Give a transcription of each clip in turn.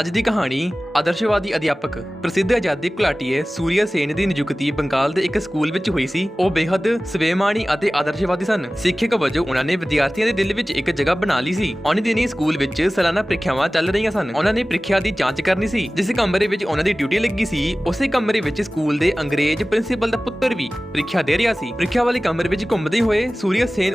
ਅੱਜ ਦੀ ਕਹਾਣੀ ਆਦਰਸ਼ਵਾਦੀ ਅਧਿਆਪਕ ਪ੍ਰਸਿੱਧ ਆਜ਼ਾਦੀ ਘੁਲਾਟੀਏ ਸੂਰਿਆ ਸੇਨ ਦੀ ਨਿਯੁਕਤੀ ਬੰਗਾਲ ਦੇ ਇੱਕ ਸਕੂਲ ਵਿੱਚ ਹੋਈ ਸੀ। ਉਹ ਬੇਹੱਦ ਸਵੈਮਾਨੀ ਅਤੇ ਆਦਰਸ਼ਵਾਦੀ ਸਨ। ਸਿੱਖਿਅਕ ਵਜੋਂ ਉਹਨਾਂ ਨੇ ਵਿਦਿਆਰਥੀਆਂ ਦੇ ਦਿਲ ਵਿੱਚ ਇੱਕ ਜਗ੍ਹਾ ਬਣਾ ਲਈ ਸੀ। ਉਹਨਾਂ ਦਿਨੀ ਸਕੂਲ ਵਿੱਚ ਸਾਲਾਨਾ ਪ੍ਰੀਖਿਆਵਾਂ ਚੱਲ ਰਹੀਆਂ ਸਨ। ਉਹਨਾਂ ਨੇ ਪ੍ਰੀਖਿਆ ਦੀ ਜਾਂਚ ਕਰਨੀ ਸੀ, ਜਿਸ ਕਮਰੇ ਵਿੱਚ ਉਹਨਾਂ ਦੀ ਡਿਊਟੀ ਲੱਗੀ ਸੀ। ਉਸੇ ਕਮਰੇ ਵਿੱਚ ਸਕੂਲ ਦੇ ਅੰਗਰੇਜ਼ ਪ੍ਰਿੰਸੀਪਲ ਦਾ ਪੁੱਤਰ ਵੀ ਪ੍ਰੀਖਿਆ ਦੇ ਰਿਹਾ ਸੀ। ਪ੍ਰੀਖਿਆ ਵਾਲੇ ਕਮਰੇ ਵਿੱਚ ਘੁੰਮਦੇ ਹੋਏ ਸੂਰਿਆ ਸੇਨ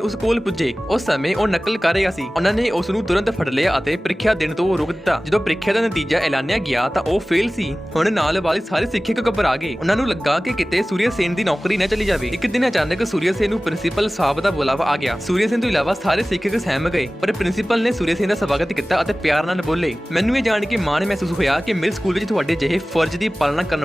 ਉਸ ਕੋਲ ਪੁੱਜੇ। ਉਸ ਸਮੇਂ ਉਹ ਨਕਲ ਕਰ ਰਿਹਾ ਸੀ। ਉਹਨਾਂ ਨੇ ਉਸ ਨੂੰ ਤੁਰੰਤ ਫੜ ਲਿਆ ਅਤੇ ਪ੍ਰੀਖਿਆ ਦੇਣ ਤੋਂ ਰੋਕ ਦਿੱਤਾ। ਜਦੋਂ ਪ੍ਰੀਖਿਆ ਦਾ ਨਤੀਜਾ ਐਲਾਨਿਆ ਗਿਆ ਤਾਂ ਉਹ ਫੇਲ ਸੀ। ਹੁਣ ਨਾਲ ਵਾਲੇ ਸਾਰੇ ਸਿੱਖਿਅਕ ਘਬਰਾ ਗਏ। ਉਹਨਾਂ ਨੂੰ ਲੱਗਾ ਕਿ ਕਿਤੇ ਸੂਰਿਆ ਸੇਨ ਦੀ ਨੌਕਰੀ ਨਾ ਚਲੀ ਜਾਵੇ। ਇੱਕ ਦਿਨ ਅਚਾਨਕ ਸੂਰਿਆ ਸੇਨ ਨੂੰ ਪ੍ਰਿੰਸੀਪਲ ਸਾਹਿਬ ਦਾ ਬੁਲਾਵਾ ਆ ਗਿਆ। ਸੂਰਿਆ ਸੇਨ ਤੋਂ ਇਲਾਵਾ ਸਾਰੇ ਸਿੱਖਿਅਕ ਸਹਿਮ ਗਏ, ਪਰ ਪ੍ਰਿੰਸੀਪਲ ਨੇ ਸੂਰਿਆ ਸੇਨ ਦਾ ਸਵਾਗਤ ਕੀਤਾ ਅਤੇ ਪਿਆਰ ਨਾਲ ਬੋਲੇ। ਮੈਨੂੰ ਇਹ ਜਾਣ ਕੇ ਮਾਣ ਮਹਿਸੂਸ ਹੋਇਆ ਕਿ ਮੇਰੇ ਸਕੂਲ ਵਿੱਚ ਤੁਹਾਡੇ ਜਿਹੇ ਫਰਜ਼ ਦੀ ਪਾਲਣਾ ਕਰਨ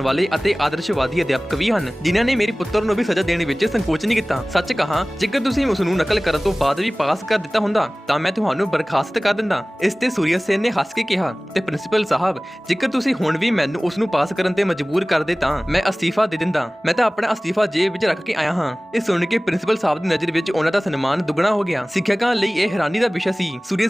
ਵਾਲੇ ਅਤੇ ਆਦਰਸ਼ਵਾਦੀ ਅਧਿਆਪਕ ਵੀ ਹਨ, ਜਿਨ੍ਹਾਂ ਨੇ ਮੇਰੇ ਪੁੱਤਰ ਨੂੰ ਵੀ ਸਜ਼ਾ ਦੇਣ ਵਿੱਚ ਸੰਕੋਚ ਨਹੀਂ ਕੀਤਾ। ਸੱਚ ਕਹਾ, ਜੇਕਰ ਤੁਸੀਂ ਉਸ ਨੂੰ ਨਕਲ ਕਰਨ ਤੋਂ ਬਾਅਦ ਵੀ ਪਾਸ ਕਰ ਦਿੱਤਾ ਹੁੰਦਾ, ਤਾਂ ਮੈਂ ਤੁਹਾਨੂੰ ਬਰਖਾਸਤ ਕਰ ਦਿੰਦਾ। ਇਸ ਤੇ ਸੂਰਿਆ ਸੇਨ ਨੇ ਹੱਸ ਕੇ ਕਿਹਾ ਤੇ ਪ੍ਰਿੰਸੀਪਲ ਸਾਹਿਬ ਜੇਕਰ ਤੁਸੀਂ ਹੁਣ ਵੀ ਮੈਨੂੰ ਉਸ ਨੂੰ ਪਾਸ ਕਰਨ ਤੇ ਮਜਬੂਰ ਕਰਦੇ ਤਾਂ ਮੈਂ ਅਸਤੀਫਾ ਦੇ ਦਿੰਦਾ ਮੈਂ ਤਾਂ ਆਪਣਾ ਅਸਤੀਫਾ ਜੇਬ ਵਿੱਚ ਰੱਖ ਕੇ ਆਇਆ ਹਾਂ ਇਹ ਸੁਣ ਕੇ ਪ੍ਰਿੰਸੀਪਲ ਸਾਹਿਬ ਦੀ ਨਜ਼ਰ ਵਿੱਚ ਉਹਨਾਂ ਦਾ ਸਨਮਾਨ ਦੁੱਗਣਾ ਹੋ ਗਿਆ ਸਿੱਖਿਅਕਾਂ ਲਈ ਇਹ ਹੈਰਾਨੀ ਦਾ ਵਿਸ਼ਾ ਸੀ ਸੂਰਿਆ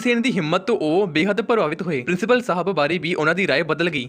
ਸੇਨ ਦੀ ਹਿੰਮਤ ਤੋਂ ਉਹ ਬੇਹੱਦ ਪ੍ਰਭਾਵਿਤ ਹੋਏ ਪ੍ਰਿੰਸੀਪਲ ਸਾਹਿਬ ਬਾਰੇ ਵੀ ਉਹਨਾਂ ਦੀ رائے ਬਦਲ ਗਈ